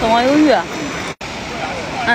这网有鱼。啊，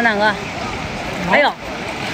那个，哎呦，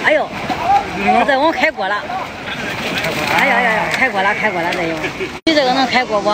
哎呦，这网开锅了。哎呀呀呀，开锅了，开锅了，这有。你这个能开锅不？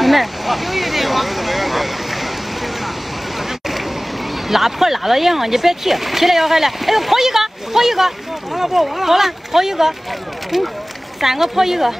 你们。拉破拉到盐啊，你别提，提来小孩来。哎呦，跑一个，跑一个，跑了，跑一个，嗯，三个跑一个。